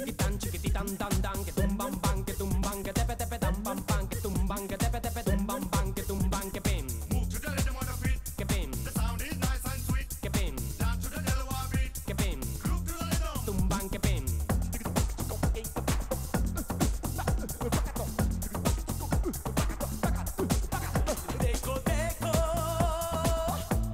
chiki tan chiki tan tan tan, que tum bam bam, que tum bam, que tepe tepe tam bam, bam. que tum bam, que tepe tepe tum bam bam.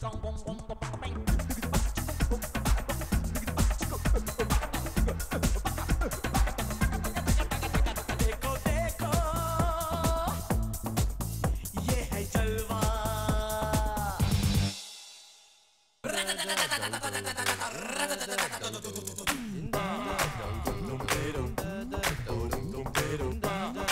जलवा